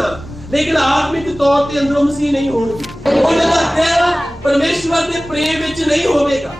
ਹਾਂ ਲੇਕਿਨ ਆਤਮਿਕ ਤੌਰ ਤੇ ਅੰਦਰੋਂ ਮਸੀਹ ਨਹੀਂ ਹੋਣਗੇ। ਉਹਨਾਂ ਦਾ ਦਿਲ ਪਰਮੇਸ਼ਵਰ ਦੇ ਪ੍ਰੇਮ ਵਿੱਚ ਨਹੀਂ ਹੋਵੇਗਾ।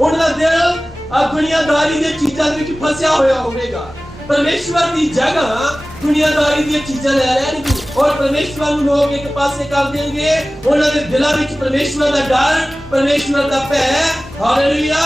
ਉਹਨਾਂ ਦਾ ਦਿਲ ਆ ਦੁਨੀਆਦਾਰੀ ਦੀਆਂ ਚੀਜ਼ਾਂ ਦੇ ਵਿੱਚ ਫਸਿਆ ਹੋਇਆ ਹੋਵੇਗਾ। ਪਰਮੇਸ਼ਵਰ ਦੀ ਜਗ੍ਹਾ ਦੁਨੀਆਦਾਰੀ ਦੀਆਂ ਚੀਜ਼ਾਂ ਲੈ ਲੈਣਗੇ ਔਰ ਪਰਮੇਸ਼ਵਰ ਨੂੰ ਲੋਕ ਇੱਕ ਪਾਸੇ ਕਰ ਦੇਣਗੇ। ਉਹਨਾਂ ਦੇ ਦਿਲਾਂ ਵਿੱਚ ਪਰਮੇਸ਼ਵਰ ਦਾ ਡਰ, ਪਰਮੇਸ਼ਵਰ ਦਾ ਭੈ, ਹਾਲੇਲੂਇਆ,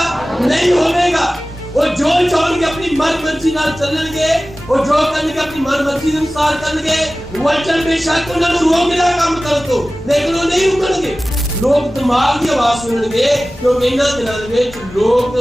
ਨਹੀਂ ਹੋਵੇਗਾ। ਉਹ ਜੋ ਚਾਹਣਗੇ ਆਪਣੀ ਮਨਮਰਜ਼ੀ ਨਾਲ ਚੱਲਣਗੇ, ਉਹ ਜੋ ਕਰਨਗੇ ਆਪਣੀ ਮਨਮਰਜ਼ੀ ਦੇ ਅਨੁਸਾਰ ਕਰਨਗੇ ਵਚਨ ਬੇਸ਼ੱਕ ਉਹਨਾਂ ਨੂੰ ਰੋਕੇਗਾ ਕੰਮ ਕਰਨ ਤੋਂ, ਲੇਕਿਨ ਉਹ ਨਹੀਂ ਰੁਕਣਗੇ। ਲੋਕ ਦਿਮਾਗ ਦੀ ਆਵਾਜ਼ ਸੁਣਨਗੇ, ਕਿਉਂਕਿ ਇਹਨਾਂ ਦਿਨਾਂ ਦੇ ਵਿੱਚ ਲੋਕ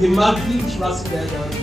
ਦਿਮਾਗੀ ਵਿਸ਼ਵਾਸ ਲੈ ਜਾਣਗੇ।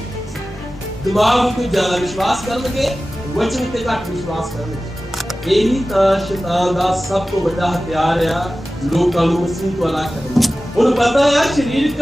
ਦਿਮਾਗ ਉੱਤੇ ਜ਼ਿਆਦਾ ਵਿਸ਼ਵਾਸ ਕਰਨਗੇ, ਵਚਨ ਤੇ ਘੱਟ ਵਿਸ਼ਵਾਸ ਕਰਨਗੇ। ਇਹੀ ਤਾਂ ਸ਼ੈਤਾਨ ਦਾ ਸਭ ਤੋਂ ਵੱਡਾ ਹਥਿਆਰ ਆ, ਲੋਕਾਂ ਨੂੰ ਮਸੀਹ ਤੋਂ ਅਲੱਗ ਕਰਨ। ਉਹਨੂੰ ਪਤਾ ਆ ਸਰੀਰਕ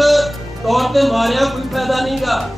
ਤੌਰ ਤੇ ਮਾਰਿਆ ਕੋਈ ਫਾਇਦਾ ਨਹੀਂਗਾ।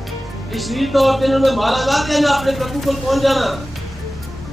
ਇਹ ਤੌਰ ਤੇ ਇਹਨਾਂ ਨੇ ਮਾਰਾਂਗਾ ਤੇ ਆਪਣੇ ਪ੍ਰਭੂ ਕੋਲ ਪਹੁੰਚ ਜਾਣਾ।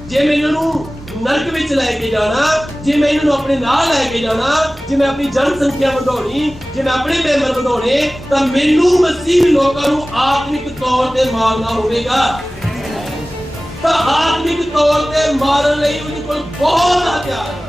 ਜੇ ਮੈਂ ਇਹਨਾਂ ਨੂੰ ਨਰਕ ਵਿੱਚ ਲੈ ਕੇ ਜਾਣਾ, ਜੇ ਮੈਂ ਇਹਨਾਂ ਨੂੰ ਆਪਣੇ ਨਾਲ ਲੈ ਕੇ ਜਾਣਾ, ਜੇ ਮੈਂ ਆਪਣੀ ਜਨਸੰਖਿਆ ਵਧਾਉਣੀ, ਜੇ ਮੈਂ ਆਪਣੇ ਮੈਂਬਰ ਵਧਾਉਣੇ, ਤਾਂ ਮੈਨੂੰ ਮਸੀਹ ਲੋਕਾਂ ਨੂੰ ਆਤਮਿਕ ਤੌਰ ਤੇ ਮਾਰਨਾ ਹੋਵੇਗਾ। ਤਾਂ ਆਤਮਿਕ ਤੌਰ ਤੇ ਮਾਰਨ ਲਈ ਉਹਦੇ ਕੋਲ ਬਹੁਤ ਹਥਿਆਰ ਹਨ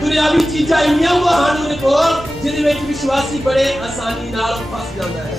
ਦੁਨਿਆਵੀ ਚੀਜ਼ਾਂ ਇੰਨੀਆਂ ਹਨ ਉਹਦੇ ਕੋਲ, ਜਿਹਦੇ ਵਿੱਚ ਵਿਸ਼ਵਾਸੀ ਬੜੇ ਆਸਾਨੀ ਨਾਲ ਫਸ ਜਾਂਦਾ ਹੈ।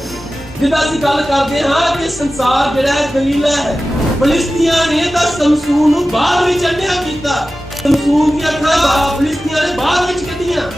ਜਿੱਦਾਂ ਅਸੀਂ ਗੱਲ ਕਰਦੇ ਹਾਂ ਕਿ ਸੰਸਾਰ ਜਿਹੜਾ ਹੈ ਦਲੀਲਾ ਹੈ। ਫਲਿਸਤੀਆਂ ਨੇ ਤਾਂ ਸਮਸੂਨ ਨੂੰ ਬਾਹਰ ਵਿੱਚ ਅੰਨਿਆ ਕੀਤਾ। ਸਮਸੂਨ ਦੀਆਂ ਅੱਖਾਂ ਫਲਿਸਤੀਆਂ ਨੇ ਬਾਹਰ ਵਿੱਚ ਕੱਢੀਆਂ।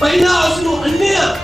ਪਹਿਲਾਂ ਉਸ ਨੂੰ ਅੰਨਿਆ।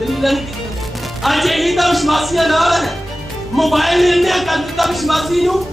ਦਲੀਲਾ ਨਹੀਂ ਕੀਤਾ। ਅੱਜ ਇਹੀ ਤਾਂ ਵਿਸ਼ਵਾਸੀਆਂ ਨਾਲ ਹੈ। ਮੋਬਾਈਲ ਨੇ ਅੰਨਿਆ ਕਰ ਦਿੱਤਾ ਵਿਸ਼ਵਾਸੀ ਨੂੰ।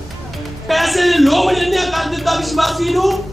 ਪੈਸੇ ਦੇ ਲੋਭ ਨੇ ਅੰਨਿਆ ਕਰ ਦਿੱਤਾ ਵਿਸ਼ਵਾਸੀ ਨੂੰ।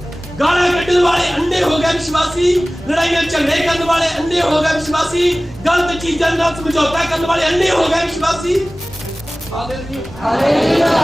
ਅੰਨੇ ਹੋ ਗਏ ਵਿਸ਼ਵਾਸੀ, ਲੜਾਈਆਂ ਝਗੜੇ ਕਰਨ ਵਾਲੇ ਅੰਨੇ ਹੋ ਗਏ ਵਿਸ਼ਵਾਸੀ, ਗਲਤ ਚੀਜ਼ਾਂ ਨਾਲ ਸਮਝੌਤਾ ਕਰਨ ਵਾਲੇ ਅੰਨੇ ਹੋ ਗਏ ਵਿਸ਼ਵਾਸੀ।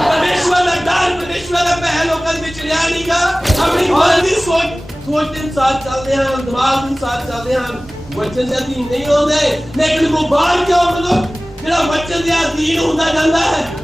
ਪਰਮੇਸ਼ਵਰ ਦਾ ਡਰ ਪਰਮੇਸ਼ਵਰ ਦਾ ਭੈ ਲੋਕਾਂ ਵਿੱਚ ਰਿਹਾ ਨਹੀਂਗਾ। ਆਪਣੀ ਮਨ ਦੀ ਸੋਚ ਸੋਚ ਦੇ ਅਨੁਸਾਰ ਚੱਲਦੇ ਹਨ, ਦਿਮਾਗ ਦੇ ਅਨੁਸਾਰ ਚੱਲਦੇ ਹਨ। ਵਚਨ ਦੇ ਅਧੀਨ ਨਹੀਂ ਹੁੰਦੇ ਲੇਕਿਨ ਉਹ ਬਾਹਰ ਕਿਉਂ ਮਤਲਬ? ਜਿਹੜਾ ਵਚਨ ਦੇ ਅਧੀਨ ਹੁੰਦਾ ਜਾਂਦਾ ਹੈ।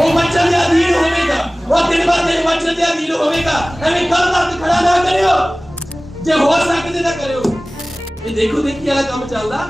ਉਹ ਵਚਨ ਦੇ ਅਧੀਨ ਹੋਵੇਗਾ। ਉਹ ਦਿਨ ਬਾਅਦ ਦਿਨ ਵਚਨ ਦੇ ਅਧੀਨ ਹੋਵੇਗਾ। ਐਵੇਂ ਗਲਤ ਖੜਾ ਨਾ ਕਰਿਓ। ਜੇ ਹੋ ਸਕਦੇ ਤਾਂ ਕਰਿਓ। ਇਹ ਦੇਖੋ ਦੇਖੀ ਵਾਲਾ ਕੰਮ ਚੱਲਦਾ।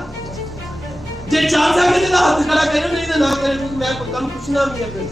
ਜੇ ਚਾਹ ਸਕਦੇ ਤਾਂ ਹੱਥ ਖੜਾ ਕਰਿਓ, ਨਹੀਂ ਤਾਂ ਨਾ ਕਰਿਓ, ਕਿਉਂਕਿ ਮੈਂ ਤੁਹਾਨੂੰ ਪੁੱਛਣਾ ਵੀ ਹੈ ਫਿਰ।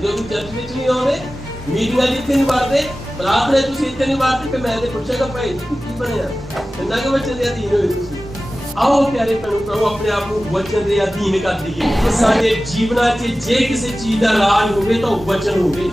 ਜੋ ਤੁਸੀਂ ਚਰਚ ਵਿੱਚ ਨਹੀਂ ਆਉਂਦੇ ਮੀਟਿੰਗਾਂ ਜਿੱਥੇ ਨਹੀਂ ਵੜਦੇ ਪ੍ਰਾਰਥਨਾ ਤੁਸੀਂ ਇੱਥੇ ਨਹੀਂ ਵੜਦੇ ਫਿਰ ਮੈਂ ਤੇ ਪੁੱਛਾਂਗਾ ਭਾਈ ਕੀ ਬਣਿਆ? ਕਿੰਨਾ ਕੁ ਬੱਚੇ ਦੇ ਅਧੀਨ ਹੋਏ ਤੁਸੀਂ? ਆਓ ਪਿਆਰੇ ਭੈਣੋ ਪ੍ਰਭੂ ਆਪਣੇ ਆਪ ਨੂੰ ਵਚਨ ਦੇ ਅਧੀਨ ਕਰ ਦਈਏ। ਸਾਡੇ ਜੀਵਨਾਂ 'ਚ ਜੇ ਕਿਸੇ ਚੀਜ਼ ਦਾ ਰਾਜ ਹੋਵੇ ਤਾਂ ਉਹ ਵਚਨ ਹੋਵੇ।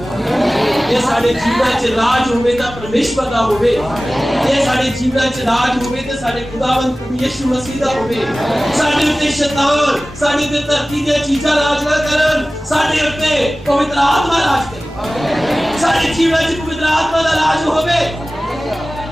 ਜੇ ਸਾਡੇ ਜੀਵਨਾਂ 'ਚ ਰਾਜ ਹੋਵੇ ਤਾਂ ਪਰਮੇਸ਼ਵਰ ਦਾ ਹੋਵੇ। ਜੇ ਸਾਡੇ ਜੀਵਨਾਂ 'ਚ ਰਾਜ ਹੋਵੇ ਤਾਂ ਸਾਡੇ ਖੁਦਾਵੰਦ ਪ੍ਰਭੂ ਯਿਸੂ ਮਸੀਹ ਦਾ ਹੋਵੇ। ਸਾਡੇ ਉੱਤੇ ਸ਼ੈਤਾਨ, ਸਾਡੇ ਉੱਤੇ ਧਰਤੀ ਦੀਆਂ ਚੀਜ਼ਾਂ ਰਾਜ ਨਾ ਕਰਨ। ਸਾਡੇ ਉੱਤੇ ਪਵਿੱਤਰ ਆਤਮਾ ਰਾਜ ਕਰੇ। ਸਾਡੇ ਜੀਵਨਾਂ 'ਚ ਪਵਿੱਤਰ ਆਤਮਾ ਦਾ ਰਾਜ ਹੋਵੇ।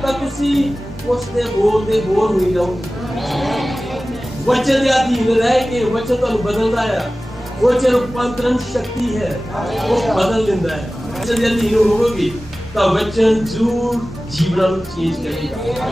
ਤਾਂ ਤੁਸੀਂ ਉਸ ਦੇ ਬੋਲ ਦੇ ਬੋਲ ਹੋਈ ਰਹੋ। ਵਚਨ ਦੇ ਅਧੀਨ ਰਹਿ ਕੇ ਵਚਨ ਤੁਹਾਨੂੰ ਬਦਲਦਾ ਹੈ ਵਚਨ ਰੂਪਾਂਤਰਨ ਸ਼ਕਤੀ ਹੈ ਉਹ ਬਦਲ ਦਿੰਦਾ ਹੈ ਵਚਨ ਦੇ ਅਧੀਨ ਹੋਵੋਗੇ ਤਾਂ ਵਚਨ ਜ਼ਰੂਰ ਜੀਵਨਾਂ ਨੂੰ ਚੇਂਜ ਕਰੇਗਾ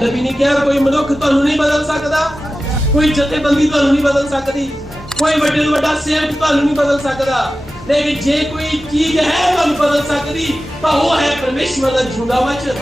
ਨਬੀ ਨੇ ਕਿਹਾ ਕੋਈ ਮਨੁੱਖ ਤੁਹਾਨੂੰ ਨਹੀਂ ਬਦਲ ਸਕਦਾ ਕੋਈ ਜਥੇਬੰਦੀ ਤੁਹਾਨੂੰ ਨਹੀਂ ਬਦਲ ਸਕਦੀ ਕੋਈ ਵੱਡੇ ਤੋਂ ਵੱਡਾ ਸੇਵਕ ਤੁਹਾਨੂੰ ਨਹੀਂ ਬਦਲ ਸਕਦਾ ਲੇਕਿਨ ਜੇ ਕੋਈ ਚੀਜ਼ ਹੈ ਤੁਹਾਨੂੰ ਬਦਲ ਸਕਦੀ, ਤਾਂ ਉਹ ਹੈ ਪਰਮੇਸ਼ਵਰ ਦਾ ਜਿਉਂਦਾ ਵਚਨ।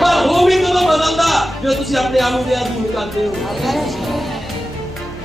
ਪਰ ਉਹ ਵੀ ਕਦੋਂ ਬਦਲਦਾ? ਜਦੋਂ ਤੁਸੀਂ ਆਪਣੇ ਆਪ ਨੂੰ ਦੇ ਅਧੀਨ ਕਰਦੇ ਹੋ।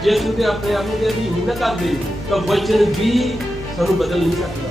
ਜੇ ਤੁਸੀਂ ਆਪਣੇ ਆਪ ਨੂੰ ਦੇ ਅਧੀਨ ਨਾ ਕਰਦੇ, ਤਾਂ ਵਚਨ ਵੀ ਸਾਨੂੰ ਬਦਲ ਨਹੀਂ ਸਕਦਾ।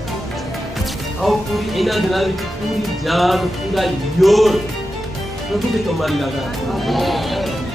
ਆਓ ਪੂਰੀ ਇਹਨਾਂ ਦਿਨਾਂ ਵਿੱਚ ਪੂਰੀ ਜਾਨ ਪੂਰਾ ਯੋਰ ਪ੍ਰਭੂ ਦੇ ਕੰਮਾਂ ਲਈ ਲਗਾ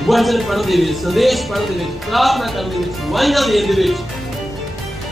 ਵਚਨ ਪੜ੍ਹਨ ਦੇ ਵਿੱਚ, ਸੰਦੇਸ਼ ਪੜ੍ਹਨ ਦੇ ਵਿੱਚ, ਪ੍ਰਾਰਥਨਾ ਕਰਨ ਦੇ ਵਿੱਚ ਵਾਇਨਾ ਦੇਣ ਦੇ ਵਿੱਚ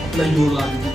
ਆਪਣਾ ਯੋਰ ਲਾ ਦਿਓ।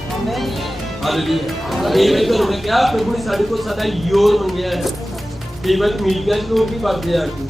ਹਾਲੇਲੂਇਆ। ਮੈਂ ਤੁਹਾਨੂੰ ਕਿਹਾ ਪ੍ਰਭੂ ਨੇ ਸਾਡੇ ਕੋਲ ਸਾਡਾ ਯੋਰ ਮੰਗਿਆ ਹੈ। ਵਾਰ ਮੀਟਿੰਗਾਂ 'ਚ ਲੋਕ ਕੀ ਕਰਦੇ ਆ ਕਿ।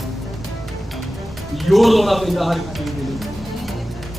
ਯੋਰ ਲਾਉਣਾ ਪੈਂਦਾ ਹਰ ਇੱਕ ਚੀਜ਼ ਦੇ ਲਈ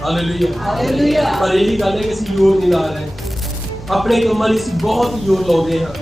ਹਾਲੇਲੂਇਆ। ਹਾਲੇਲੂਇਆ। ਪਰ ਇਹ ਵੀ ਗੱਲ ਹੈ ਕਿ ਅਸੀਂ ਯੋਰ ਨਹੀਂ ਲਾ ਰਹੇ ਆਪਣੇ ਕੰਮਾਂ ਲਈ ਅਸੀਂ ਬਹੁਤ ਯੋਰ ਲਾਉਂਦੇ ਹਾਂ।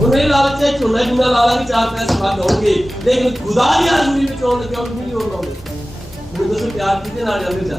ਉਹਨੇ ਲਾਲਚ ਹੈ ਝੋਨਾ ਜਿੰਨਾ ਲਾ ਲਾਂਗੇ ਚਾਰ ਪੈਸੇ ਵੱਧ ਹੋਣਗੇ ਲੇਕਿਨ ਖੁਦਾ ਦੀ ਹਾਜ਼ਰੀ ਵਿੱਚ ਆਉਣ ਲੱਗਿਆ ਉਹ ਨਹੀਂ ਯੋਰ ਲਾਉਂਦੇ। ਮੈਨੂੰ ਦੱਸੋ ਪਿਆਰ ਕਿਹਦੇ ਨਾਲ ਜਾਂਦੇ ਜਾ?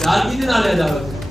ਪਿਆਰ ਕਿਹਦੇ ਨਾਲ ਆ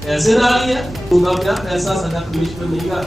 ਜਾਵੇ ਪੈਸੇ ਨਾਲ ਹੀ ਹੈ ਉਹਦਾ ਪਿਆਰ ਪੈਸਾ ਸਾਡਾ ਪਰਮੇਸ਼ਵਰ ਨਹੀਂ ਗਾ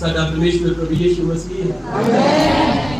ਸਾਡਾ ਪਰਮੇਸ਼ਵਰ ਪ੍ਰਭੂ ਯਿਸੂ ਮਸੀਹ ਹੈ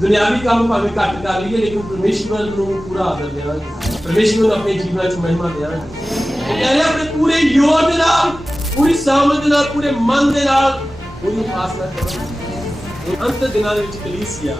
ਦੁਨਿਆਵੀ ਕੰਮ ਭਾਵੇਂ ਘੱਟ ਕਰ ਲਈਏ ਲੇਕਿਨ ਪਰਮੇਸ਼ਵਰ ਨੂੰ ਪੂਰਾ ਆਦਰ ਦੇਵਾਂਗੇ ਪਰਮੇਸ਼ਵਰ ਨੂੰ ਆਪਣੇ ਜੀਵਨ 'ਚ ਮਹਿਮਾ ਦੇਵਾਂਗੇ ਉਹ ਕਹਿੰਦੇ ਆਪਣੇ ਪੂਰੇ ਯੋਰ ਦੇ ਨਾਲ ਪੂਰੀ ਸਮਝ ਦੇ ਨਾਲ ਪੂਰੇ ਮਨ ਦੇ ਨਾਲ ਉਹਨੂੰ ਫਾਸਲਾ ਕਰੋ ਅੰਤ ਦਿਨਾਂ ਦੇ ਵਿੱਚ ਕਲੀਸਿਆ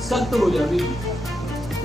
ਸਖਤ ਹੋ ਜਾਵੇਗੀ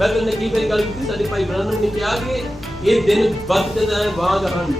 ਮੈਂ ਤੁਹਾਨੂੰ ਕਈ ਵਾਰੀ ਗੱਲ ਕੀਤੀ, ਸਾਡੇ ਭਾਈ ਬ੍ਰਹਮ ਨੇ ਕਿਹਾ ਕਿ ਇਹ ਦਿਨ ਵੱਧ ਜਾਏ ਵਾਂਗ ਹਨ।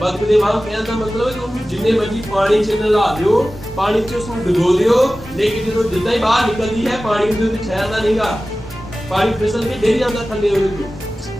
ਬਦਕ ਦੇ ਵਾਂਗ ਕਹਿਣ ਦਾ ਮਤਲਬ ਹੈ ਕਿ ਉਹਨੂੰ ਜਿੰਨੇ ਮਰਜ਼ੀ ਪਾਣੀ ਚ ਨਲਾ ਦਿਓ, ਪਾਣੀ ਚ ਉਸ ਨੂੰ ਡੁਬੋ ਦਿਓ, ਲੇਕਿਨ ਜਦੋਂ ਜਿੱਦਾਂ ਹੀ ਬਾਹਰ ਨਿਕਲਦੀ ਹੈ, ਪਾਣੀ ਦੇ ਵਿੱਚ ਠਹਿਰਦਾ ਨਹੀਂਗਾ ਪਾਣੀ ਫਿਸਲ ਕੇ ਡਿੱਗ ਜਾਂਦਾ ਥੱਲੇ ਉਹਦੇ ਤੋਂ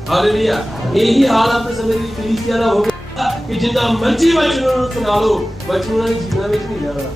ਹਾਲੇਲੂਇਆ। ਇਹੀ ਹਾਲ ਆਪਣੇ ਸਮੇਂ ਦੀ ਕਲੀਸਿਆ ਦਾ ਹੋ ਗਿਆ ਕਿ ਜਿੰਨਾ ਮਰਜ਼ੀ ਵਚਨ ਨੂੰ ਸੁਣਾ ਲਓ ਵਚਨ ਉਹਨਾਂ ਜੀਵਨ ਵਿੱਚ ਨਹੀਂ ਜਾਣਾ।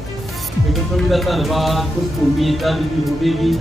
ਇੱਕ ਪ੍ਰਭੂ ਦਾ ਧੰਨਵਾਦ ਕੁਝ ਭੂਮੀ ਇਦਾਂ ਦੀ ਹੋਵੇਗੀ।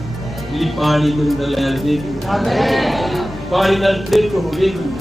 ਜਿਹੜੀ ਪਾਣੀ ਨੂੰ ਅੰਦਰ ਲੈ ਲਵੇਗੀ ਪਾਣੀ ਨਾਲ ਟ੍ਰਿਕ ਹੋਵੇਗੀ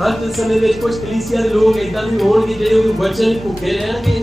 ਅੰਤ ਸਮੇਂ ਵਿੱਚ ਕੁਝ ਕਲੀਸਿਆ ਦੇ ਲੋਕ ਇਦਾਂ ਦੇ ਹੋਣਗੇ ਜਿਹੜੇ ਉਹਦੇ ਵਚਨ ਭੁੱਖੇ ਰਹਿਣਗੇ,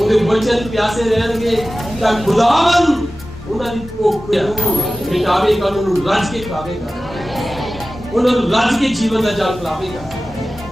ਉਹਦੇ ਵਚਨ ਪਿਆਸੇ ਰਹਿਣਗੇ। ਤਾਂ ਖੁਦਾਵੰ ਉਹਨਾਂ ਦੀ ਭੁੱਖ ਨੂੰ ਮਿਟਾਵੇਗਾ, ਉਹਨਾਂ ਨੂੰ ਰੱਜ ਕੇ ਖਾਵੇਗਾ। ਉਹਨਾਂ ਨੂੰ ਰੱਜ ਕੇ ਜੀਵਨ ਦਾ ਜਲ ਪਿਲਾਵੇਗਾ।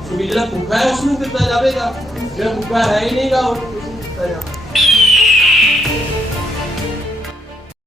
ਸੋ ਜਿਹੜਾ ਭੁੱਖਾ ਹੈ ਉਸ ਨੂੰ ਦਿੱਤਾ ਜਾਵੇਗਾ। ਜਿਹੜਾ ਭੁੱਖਾ ਹੈ ਹੀ ਨਹੀਂਗਾ ਉਹਨੂੰ ਨਹੀਂ ਦਿੱਤਾ ਜਾਵੇਗਾ